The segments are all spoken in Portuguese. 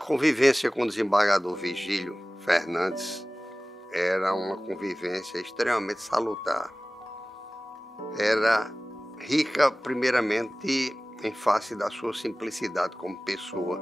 convivência com o desembargador Vigílio Fernandes era uma convivência extremamente salutar. Era rica, primeiramente, em face da sua simplicidade como pessoa,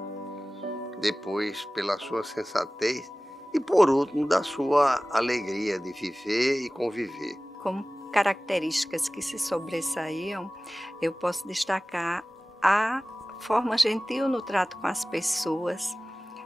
depois pela sua sensatez e, por último, da sua alegria de viver e conviver. Como características que se sobressaíam, eu posso destacar a forma gentil no trato com as pessoas,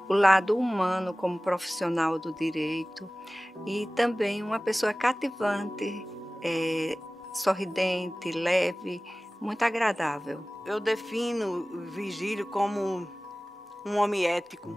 o lado humano como profissional do direito e também uma pessoa cativante, é, sorridente, leve, muito agradável. Eu defino Vigílio como um homem ético,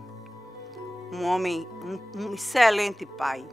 um homem, um, um excelente pai.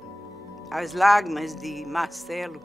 As lágrimas de Marcelo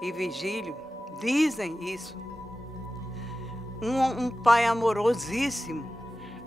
e Vigílio dizem isso. Um, um pai amorosíssimo.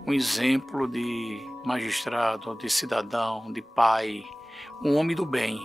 Um exemplo de magistrado, de cidadão, de pai, um homem do bem.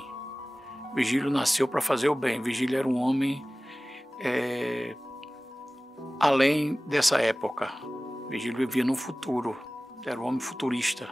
Vigílio nasceu para fazer o bem. Vigílio era um homem é, além dessa época. Vigílio vivia no futuro, era um homem futurista.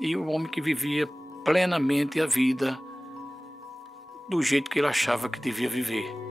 E um homem que vivia plenamente a vida do jeito que ele achava que devia viver.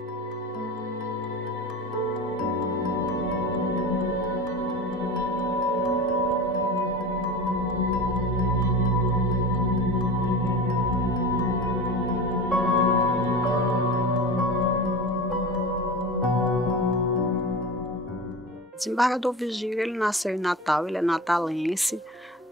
Desembargador Vigílio, ele nasceu em Natal, ele é natalense.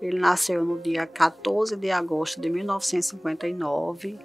Ele nasceu no dia 14 de agosto de 1959.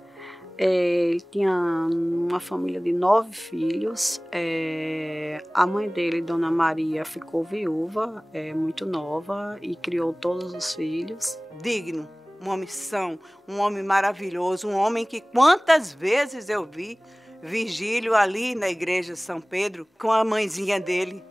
É, ele tinha uma família de nove filhos. É, a mãe dele, Dona Maria, ficou viúva, é, muito nova, e criou todos os filhos. Digno, uma missão, um homem maravilhoso, um homem que quantas vezes eu vi Vigílio ali na igreja de São Pedro com a mãezinha dele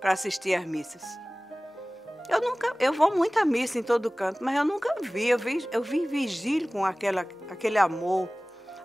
para assistir às missas. Eu nunca, eu vou muito à missa em todo canto, mas eu nunca vi, eu vi, eu vi vigílio com aquela, aquele amor,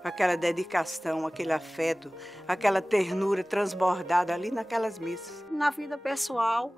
aquela dedicação, aquele afeto, aquela ternura transbordada ali naquelas missas. Na vida pessoal,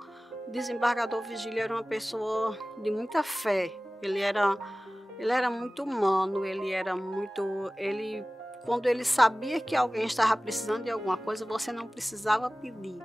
o desembargador Vigílio era uma pessoa de muita fé. Ele era, ele era muito humano, ele era muito, ele quando ele sabia que alguém estava precisando de alguma coisa, você não precisava pedir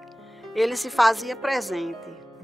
ele se fazia presente.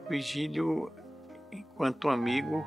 Vigílio, enquanto amigo,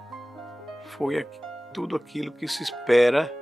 foi tudo aquilo que se espera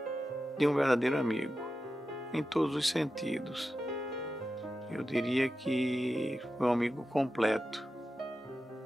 de um verdadeiro amigo, em todos os sentidos. Eu diria que foi um amigo completo,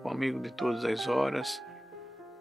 um amigo de todas as horas,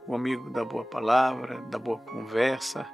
um amigo da boa palavra, da boa conversa.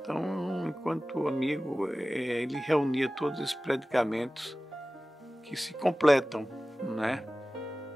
Então, enquanto amigo, eh, ele reunia todos esses predicamentos que se completam né?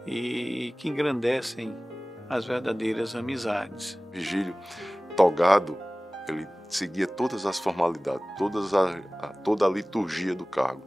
E que engrandecem as verdadeiras amizades. Vigílio, togado, ele seguia todas as formalidades, todas a, a, toda a liturgia do cargo.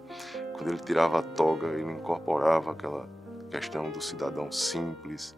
Quando ele tirava a toga, ele incorporava aquela questão do cidadão simples,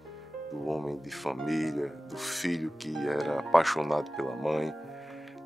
do homem de família, do filho que era apaixonado pela mãe,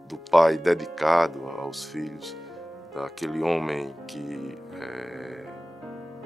do pai dedicado aos filhos, daquele homem que é,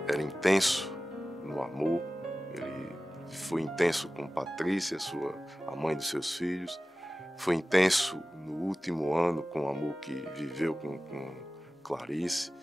era intenso no amor. Ele foi intenso com Patrícia, sua, a mãe dos seus filhos. Foi intenso no último ano com o amor que viveu com, com Clarice.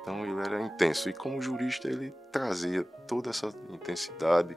Então ele era intenso. E como jurista, ele trazia toda essa intensidade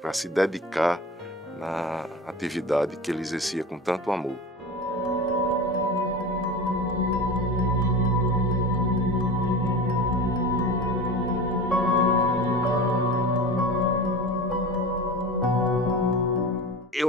para se dedicar na atividade que ele exercia com tanto amor.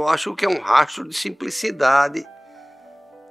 Eu acho que é um rastro de simplicidade,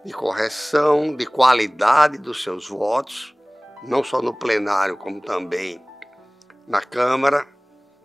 de correção, de qualidade dos seus votos, não só no plenário, como também na Câmara,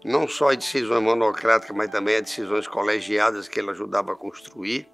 não só em decisões monocráticas, mas também em decisões colegiadas que ele ajudava a construir.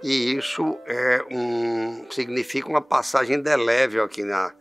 E isso é um, significa uma passagem indelével aqui na,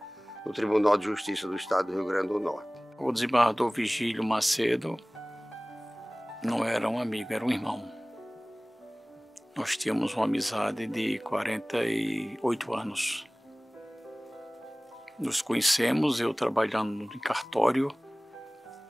no Tribunal de Justiça do Estado do Rio Grande do Norte. O desembargador Vigílio Macedo não era um amigo, era um irmão. Nós tínhamos uma amizade de 48 anos. Nos conhecemos, eu trabalhando em cartório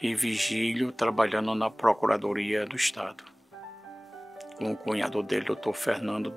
e Vigílio trabalhando na Procuradoria do Estado. com o cunhado dele, doutor Fernando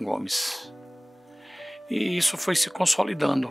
Gomes. E isso foi se consolidando.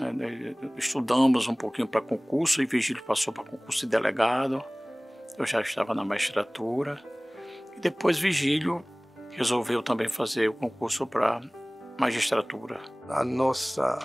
Né? Estudamos um pouquinho para concurso, e Vigílio passou para concurso de delegado. Eu já estava na magistratura. E depois Vigílio resolveu também fazer o concurso para magistratura. A nossa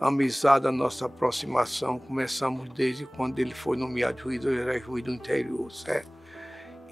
amizade, a nossa aproximação, começamos desde quando ele foi nomeado juiz, eu era juiz do interior, certo?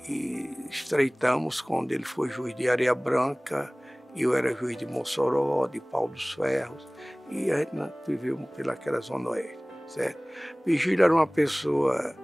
E estreitamos quando ele foi juiz de Areia Branca, eu era juiz de Mossoró, de Pau dos Ferros, e a gente viveu pelaquela zona oeste, certo? Vigílio era uma pessoa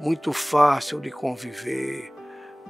muito fácil de conviver,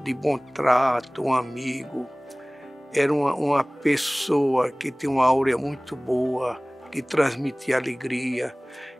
de bom trato, um amigo. Era uma, uma pessoa que tinha uma áurea muito boa, que transmitia alegria,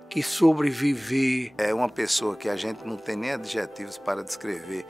que sobreviver. É uma pessoa que a gente não tem nem adjetivos para descrever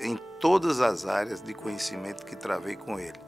em todas as áreas de conhecimento que travei com ele.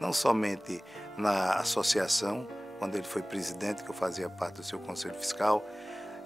Não somente na associação, quando ele foi presidente, que eu fazia parte do seu conselho fiscal,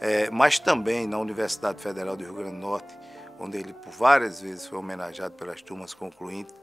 é, mas também na Universidade Federal do Rio Grande do Norte, onde ele por várias vezes foi homenageado pelas turmas concluintes,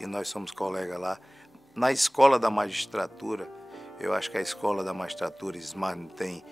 e nós somos colegas lá. Na Escola da Magistratura, eu acho que a Escola da Magistratura, SMARN, tem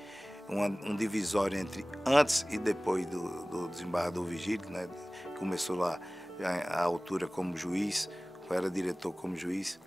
um, um divisório entre antes e depois do, do desembargador Vigílio, né? começou lá à altura como juiz, era diretor como juiz,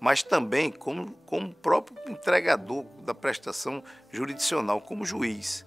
mas também como, como próprio entregador da prestação jurisdicional, como juiz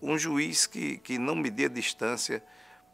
um juiz que, que não media distância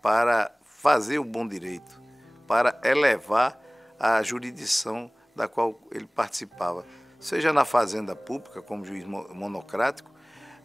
para fazer o bom direito, para elevar a jurisdição da qual ele participava, seja na fazenda pública, como juiz monocrático,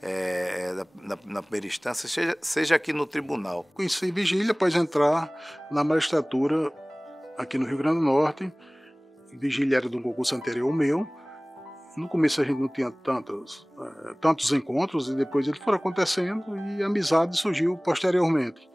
é, na, na, primeira instância, seja, seja aqui no tribunal. Conheci Vigília após entrar na magistratura aqui no Rio Grande do Norte. Vigília era de um concurso anterior meu, no começo a gente não tinha tantos, uh, tantos encontros e depois eles foram acontecendo e a amizade surgiu posteriormente.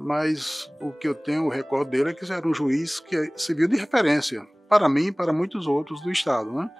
Mas o que eu tenho o recorde dele é que era um juiz que serviu de referência para mim e para muitos outros do estado, né?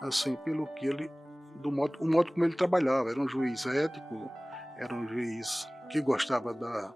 Assim, pelo que ele do modo, o modo como ele trabalhava, era um juiz ético, era um juiz que gostava da,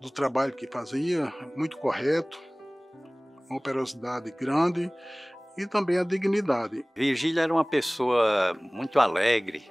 do trabalho que fazia, muito correto, uma operosidade grande e também a dignidade. Virgílio era uma pessoa muito alegre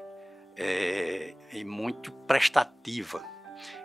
é, e muito prestativa.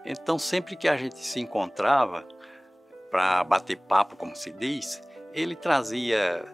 Então, sempre que a gente se encontrava para bater papo, como se diz, ele trazia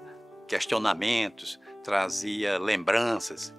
questionamentos, trazia lembranças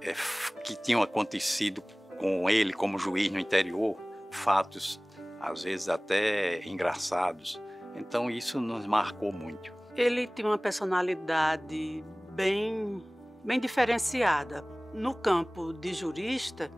é, que tinham acontecido com ele como juiz no interior, fatos às vezes até engraçados. Então isso nos marcou muito. Ele tinha uma personalidade bem, bem diferenciada. No campo de jurista,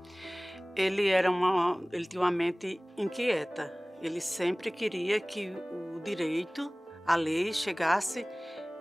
ele era uma, ele tinha uma mente inquieta. Ele sempre queria que o direito, a lei chegasse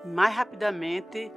mais rapidamente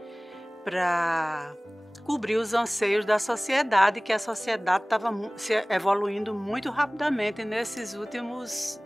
para cobrir os anseios da sociedade, que a sociedade estava se evoluindo muito rapidamente nesses últimos,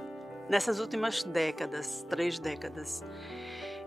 nessas últimas décadas, três décadas.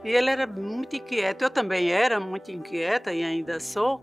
E ele era muito inquieto, eu também era muito inquieta e ainda sou,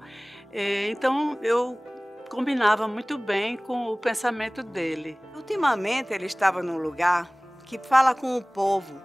é, então eu combinava muito bem com o pensamento dele. Ultimamente ele estava num lugar que fala com o povo,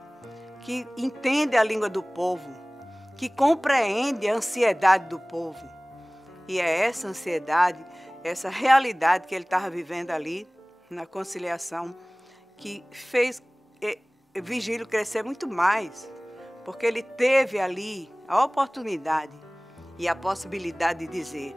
que entende a língua do povo, que compreende a ansiedade do povo. E é essa ansiedade, essa realidade que ele estava vivendo ali, na conciliação, que fez é, Vigílio crescer muito mais porque ele teve ali a oportunidade e a possibilidade de dizer: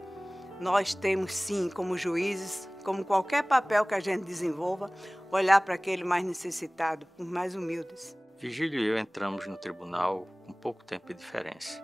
nós temos sim, como juízes, como qualquer papel que a gente desenvolva, olhar para aquele mais necessitado, os mais humildes. Vigílio e eu entramos no tribunal com pouco tempo de diferença.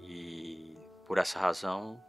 E por essa razão,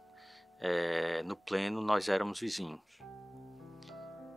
é, no pleno, nós éramos vizinhos.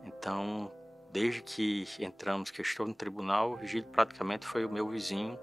Então, desde que entramos, que eu estou no tribunal, Vigílio praticamente foi o meu vizinho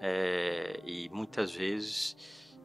é, e muitas vezes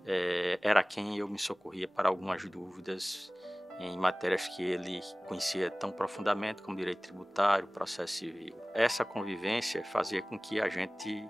é, era quem eu me socorria para algumas dúvidas em matérias que ele conhecia tão profundamente como direito tributário, processo civil. Essa convivência fazia com que a gente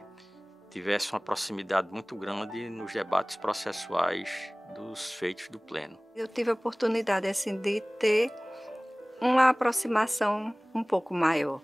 tivesse uma proximidade muito grande nos debates processuais dos feitos do pleno. Eu tive a oportunidade assim de ter uma aproximação um pouco maior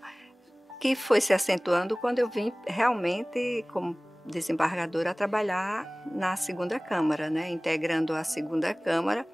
que foi se acentuando quando eu vim realmente como desembargadora a trabalhar na segunda Câmara, né? integrando a segunda Câmara,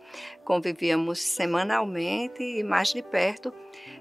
convivíamos semanalmente e mais de perto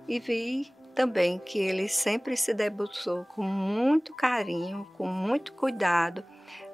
e vi também que ele sempre se debruçou com muito carinho, com muito cuidado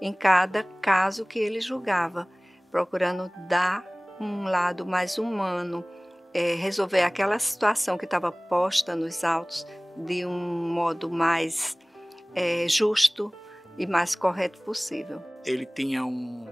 em cada caso que ele julgava, procurando dar um lado mais humano, é, resolver aquela situação que estava posta nos autos de um modo mais é, justo e mais correto possível. Ele tinha um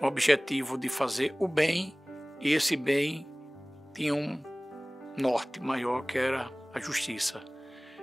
objetivo de fazer o bem e esse bem tinha um norte maior que era a justiça.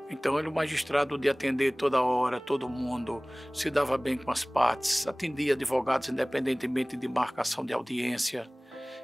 Então ele, o magistrado de atender toda hora, todo mundo, se dava bem com as partes, atendia advogados independentemente de marcação de audiência,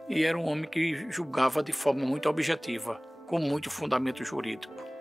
e era um homem que julgava de forma muito objetiva, com muito fundamento jurídico.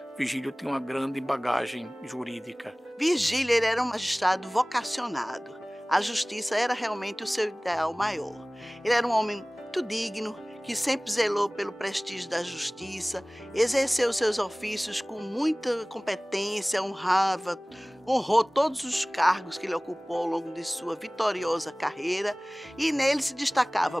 Vigílio tinha uma grande bagagem jurídica. Vigílio ele era um magistrado vocacionado. A justiça era realmente o seu ideal maior. Ele era um homem muito digno, que sempre zelou pelo prestígio da justiça, exerceu seus ofícios com muita competência, honrava, honrou todos os cargos que ele ocupou ao longo de sua vitoriosa carreira e nele se destacava a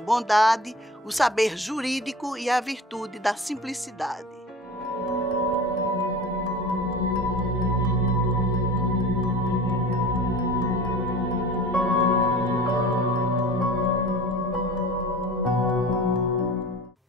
bondade, o saber jurídico e a virtude da simplicidade.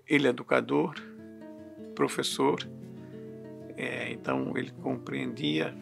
Ele é educador, professor, é, então ele compreendia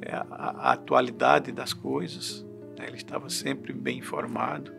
é, a, a, atualidade das coisas, né? ele estava sempre bem informado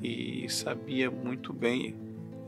e sabia muito bem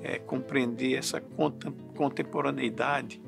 é, compreender essa contemporaneidade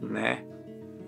né,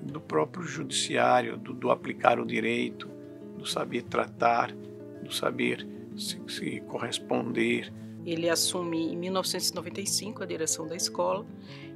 do próprio judiciário, do, do, aplicar o direito, do saber tratar, do saber se, se corresponder ele assume em 1995 a direção da escola.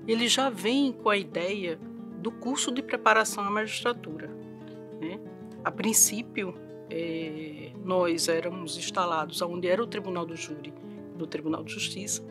Ele já vem com a ideia do curso de preparação à magistratura. Né? A princípio, é, nós éramos instalados onde era o Tribunal do Júri, do Tribunal de Justiça,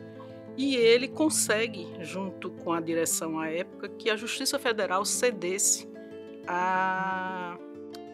e ele consegue, junto com a direção à época, que a Justiça Federal cedesse a,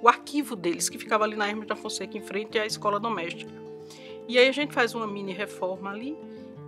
o arquivo deles, que ficava ali na Hermes da Fonseca, em frente à escola doméstica. E aí a gente faz uma mini reforma ali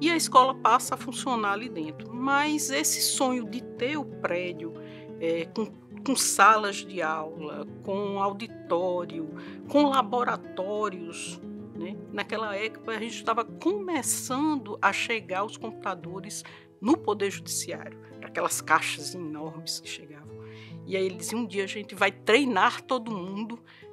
e a escola passa a funcionar ali dentro. Mas esse sonho de ter o prédio é, com, com salas de aula, com auditório, com laboratórios, né? naquela época a gente estava começando a chegar os computadores no Poder Judiciário, aquelas caixas enormes que chegavam. E aí ele dizia: um dia a gente vai treinar todo mundo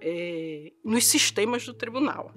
é, nos sistemas do tribunal.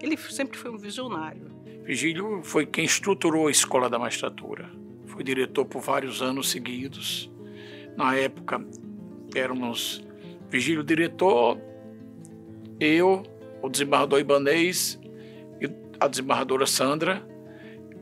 Ele sempre foi um visionário. Vigílio foi quem estruturou a escola da magistratura. Foi diretor por vários anos seguidos. Na época, éramos Vigílio diretor, eu, o desembargador Ibanês e a desembargadora Sandra,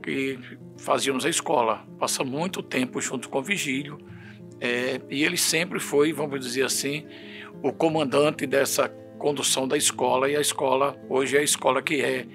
que fazíamos a escola. Passa muito tempo junto com o Vigílio. É, e ele sempre foi, vamos dizer assim, o comandante dessa condução da escola e a escola hoje é a escola que é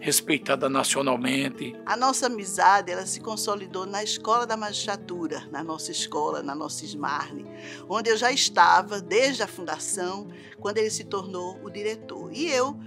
respeitada nacionalmente. A nossa amizade ela se consolidou na escola da magistratura, na nossa escola, na nossa Smarne, onde eu já estava desde a fundação, quando ele se tornou o diretor. E eu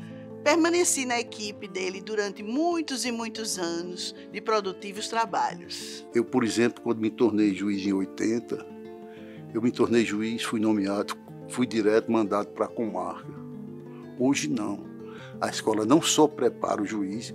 permaneci na equipe dele durante muitos e muitos anos de produtivos trabalhos. Eu, por exemplo, quando me tornei juiz em 80, eu me tornei juiz, fui nomeado fui direto mandado para a comarca. Hoje não. A escola não só prepara o juiz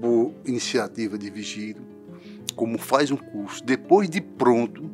por iniciativa de vigílio, como faz um curso. Depois de pronto,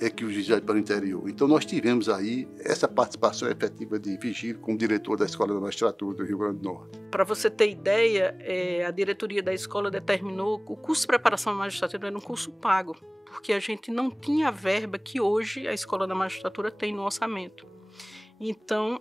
é que o juiz vai para o interior. Então nós tivemos aí essa participação efetiva de vigílio como diretor da Escola da Magistratura do Rio Grande do Norte. Para você ter ideia, é, a diretoria da escola determinou que o curso de preparação da magistratura era um curso pago porque a gente não tinha a verba que hoje a Escola da Magistratura tem no orçamento. Então,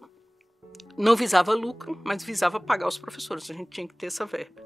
não visava lucro, mas visava pagar os professores, a gente tinha que ter essa verba.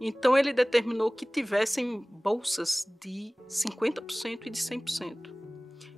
Então, ele determinou que tivessem bolsas de 50% e de 100%.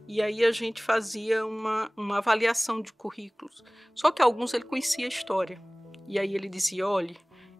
E aí a gente fazia uma, uma avaliação de currículos. Só que alguns ele conhecia a história. E aí ele dizia: olha,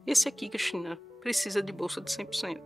esse aqui, Cristina, precisa de bolsa de 100%.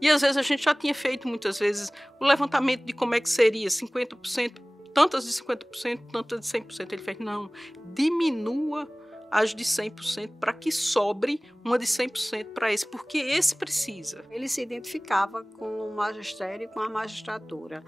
E às vezes a gente já tinha feito muitas vezes o levantamento de como é que seria 50% tantas de 50%, tantas de 100%. Ele fez, não, diminua as de 100% para que sobre uma de 100% para esse, porque esse precisa. Ele se identificava com o magistério e com a magistratura.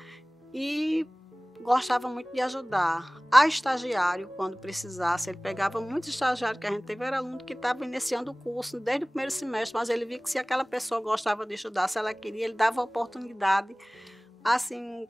E gostava muito de ajudar. A estagiário, quando precisasse, ele pegava muitos estagiários que a gente teve, era aluno que estava iniciando o curso desde o primeiro semestre, mas ele via que se aquela pessoa gostava de estudar, se ela queria, ele dava oportunidade, assim,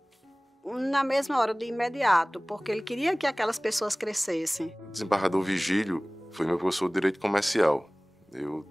na mesma hora, de imediato, porque ele queria que aquelas pessoas crescessem. Desembargador Vigílio foi meu professor de Direito Comercial. Eu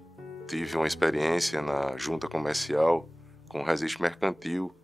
tive uma experiência na junta comercial com o registro mercantil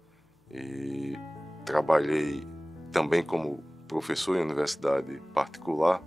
e trabalhei também como professor em universidade particular.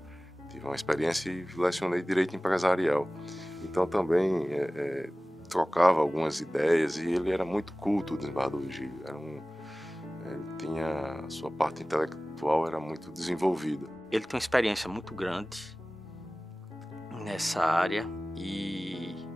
Tive uma experiência e lecionei Direito Empresarial. Então também é, é, trocava algumas ideias e ele era muito culto, o desembargador Vigílio. Era um, ele tinha sua parte intelectual era muito desenvolvida. Ele tem uma experiência muito grande nessa área e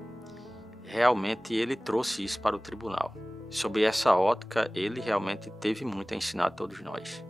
realmente ele trouxe isso para o tribunal. Sob essa ótica, ele realmente teve muito a ensinar a todos nós.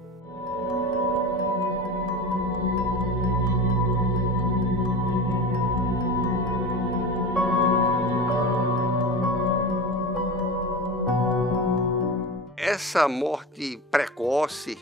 Essa morte precoce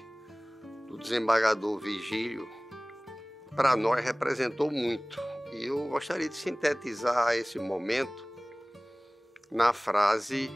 do desembargador Vigílio, para nós representou muito. E eu gostaria de sintetizar esse momento na frase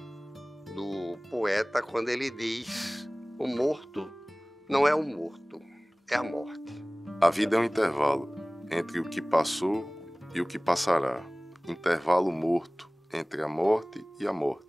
do poeta quando ele diz: O morto não é o morto, é a morte. A vida é um intervalo entre o que passou e o que passará. Intervalo morto entre a morte e a morte.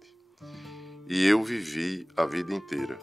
E eu vivi a vida inteira.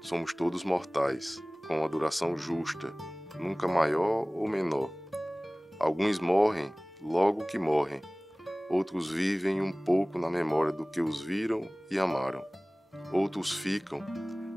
Somos todos mortais, com uma duração justa, nunca maior ou menor. Alguns morrem logo que morrem, outros vivem um pouco na memória do que os viram e amaram. Outros ficam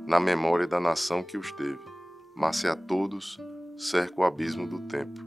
na memória da nação que os teve, mas se a todos cerca o abismo do tempo,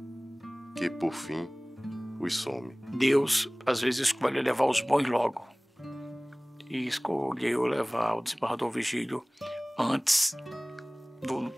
que por fim os some. Deus às vezes escolhe levar os bons logo e escolheu levar o desembargador Vigílio antes do,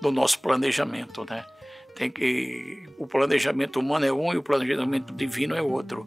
do nosso planejamento, né? Tem que o planejamento humano é um e o planejamento divino é outro.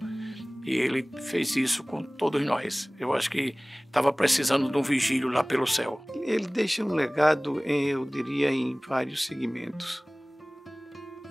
E ele fez isso com todos nós. Eu acho que estava precisando de um vigílio lá pelo céu. Ele deixa um legado, eu diria, em vários segmentos.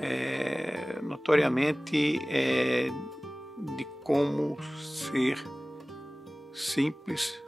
É, notoriamente é, de como ser simples,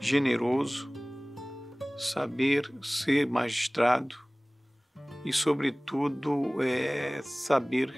generoso, saber ser magistrado e, sobretudo, é, saber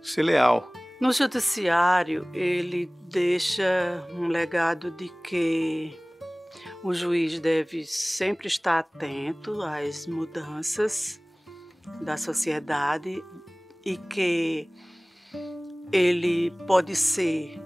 ser leal. No judiciário, ele deixa um legado de que o juiz deve sempre estar atento às mudanças da sociedade e que ele pode ser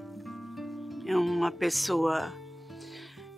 é uma pessoa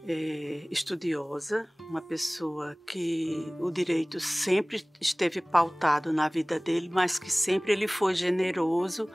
é, estudiosa, uma pessoa que o direito sempre esteve pautado na vida dele, mas que sempre ele foi generoso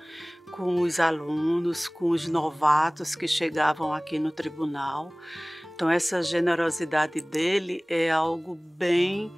com os alunos, com os novatos que chegavam aqui no tribunal. Então essa generosidade dele é algo bem,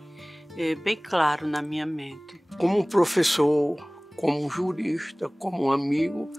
é, bem claro na minha mente. Como professor, como jurista, como amigo,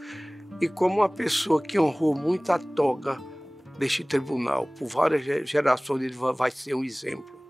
e como uma pessoa que honrou muito a toga deste tribunal, por várias gerações, ele vai ser um exemplo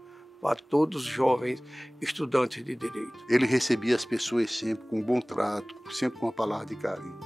para todos os jovens estudantes de direito. Ele recebia as pessoas sempre com um bom trato, sempre com uma palavra de carinho.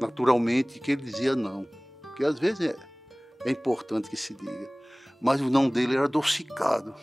Naturalmente que ele dizia não, que às vezes é, é importante que se diga, mas o não dele era adocicado,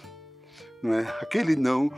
não é? Aquele não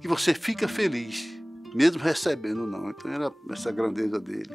que você fica feliz, mesmo recebendo não. Então era essa grandeza dele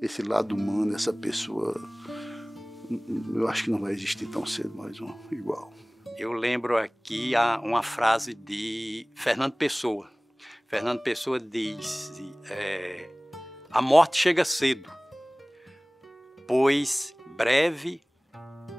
esse lado humano, essa pessoa, eu acho que não vai existir tão cedo mais um igual. Eu lembro aqui uma frase de Fernando Pessoa. Fernando Pessoa diz: é, A morte chega cedo, pois breve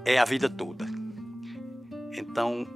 é a vida toda. Então,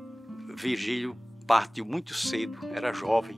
Virgílio partiu muito cedo, era jovem,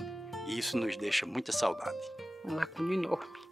e isso nos deixa muita saudade. Uma lacuna enorme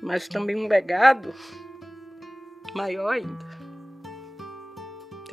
mas também um legado maior ainda.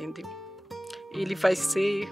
Entendeu? Ele vai ser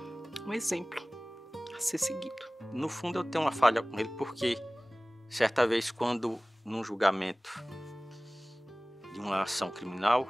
um exemplo a ser seguido. No fundo, eu tenho uma falha com ele porque, certa vez, quando num julgamento de uma ação criminal,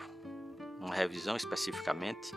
uma revisão especificamente,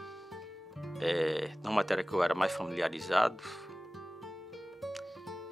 é, numa matéria que eu era mais familiarizado,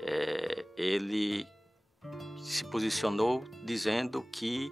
é, ele se posicionou dizendo que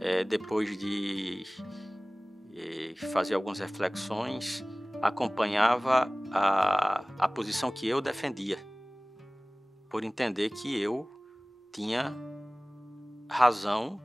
é, depois de é, fazer algumas reflexões, acompanhava a, a posição que eu defendia, por entender que eu tinha razão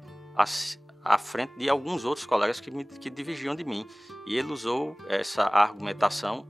à frente de alguns outros colegas que, me, que divergiam de mim. E ele usou essa argumentação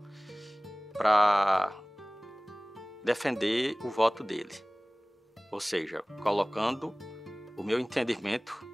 para defender o voto dele. Ou seja, colocando o meu entendimento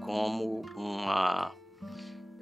como uma,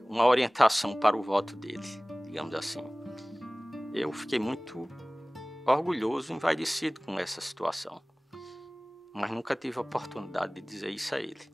uma orientação para o voto dele, digamos assim. Eu fiquei muito orgulhoso, envaidecido com essa situação, mas nunca tive a oportunidade de dizer isso a ele.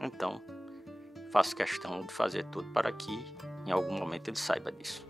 Então, faço questão de fazer tudo para que em algum momento ele saiba disso.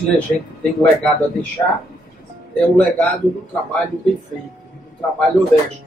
Se a gente tem um legado a deixar, é o legado do trabalho bem feito, do trabalho honesto.